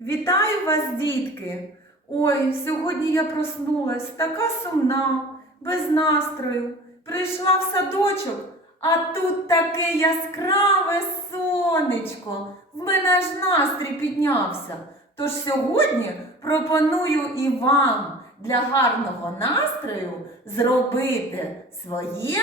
Вітаю вас, дітки! Ой, сьогодні я проснулась така сумна, без настрою. Прийшла в садочок, а тут таке яскраве сонечко. В мене аж настрій піднявся. Тож сьогодні пропоную і вам для гарного настрою зробити своє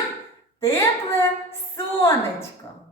тепле сонечко.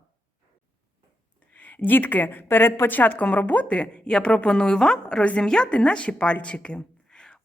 Дітки, перед початком роботи я пропоную вам розім'яти наші пальчики.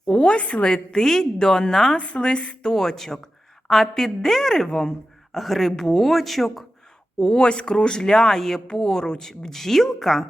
Ось летить до нас листочок, а під деревом грибочок. Ось кружляє поруч бджілка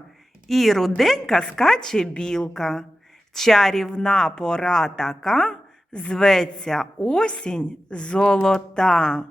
і руденька скаче білка. Чарівна пора така, зветься осінь золота.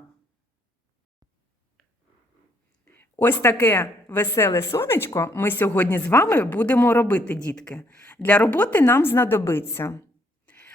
Ось таке веселе сонечко ми сьогодні з вами будемо робити, дітки. Для роботи нам знадобиться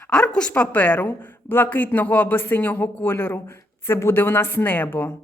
аркуш паперу блакитного або синього кольору. Це буде у нас небо,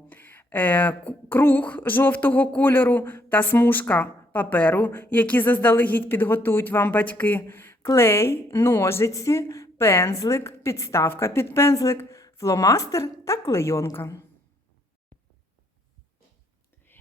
е, круг жовтого кольору та смужка паперу, які заздалегідь підготують вам батьки, клей, ножиці, пензлик, підставка під пензлик, фломастер та клейонка.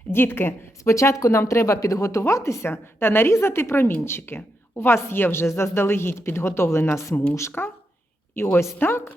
Дітки, спочатку нам треба підготуватися та нарізати промінчики. У вас є вже заздалегідь підготовлена смужка. І ось так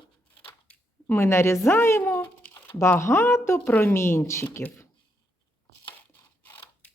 ми нарізаємо багато промінчиків.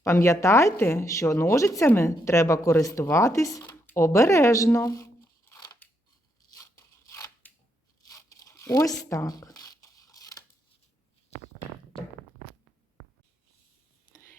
Пам'ятайте, що ножицями треба користуватись обережно. Ось так.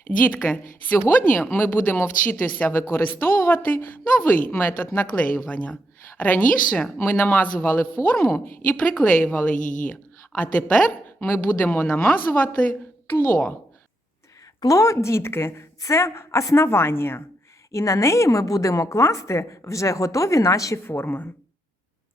Дітки, сьогодні ми будемо вчитися використовувати новий метод наклеювання. Раніше ми намазували форму і приклеювали її, а тепер ми будемо намазувати тло. Тло, дітки, це основання, і на неї ми будемо класти вже готові наші форми.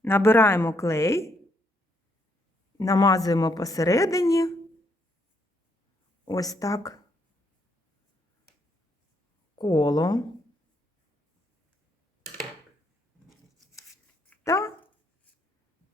Набираємо клей, намазуємо посередині. Ось так коло та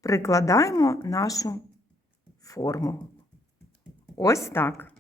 прикладаємо нашу форму. Ось так.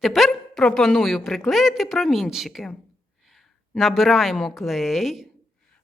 Тепер пропоную приклеїти промінчики. Набираємо клей,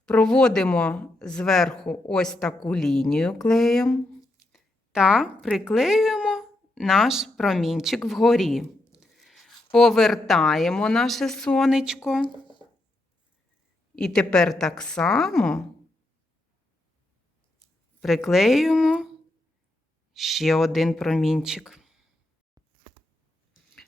проводимо зверху ось таку лінію клеєм та приклеюємо наш промінчик вгорі. Повертаємо наше сонечко. І тепер так само приклеюємо ще один промінчик.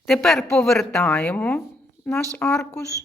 Тепер повертаємо наш аркуш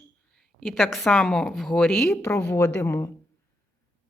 і так само вгорі проводимо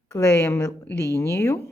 клеєм лінію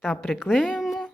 та приклеїмо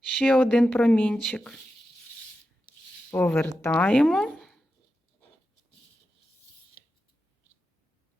ще один промінчик. Повертаємо,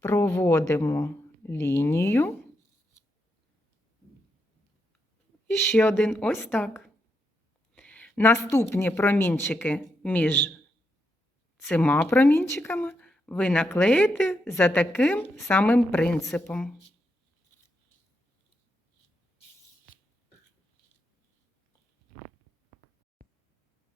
проводимо лінію. І ще один ось так. Наступні промінчики між цими промінчиками ви наклеїте за таким самим принципом.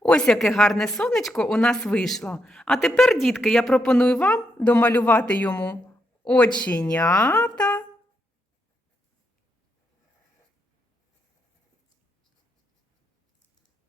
Ось яке гарне сонечко у нас вийшло. А тепер, дітки, я пропоную вам домалювати йому оченята.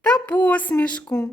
Та посмішку.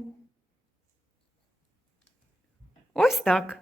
Ось так.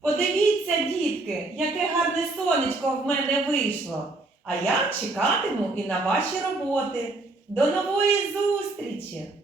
Подивіться, дітки, яке гарне сонечко в мене вийшло. А я чекатиму і на ваші роботи. До нової зустрічі!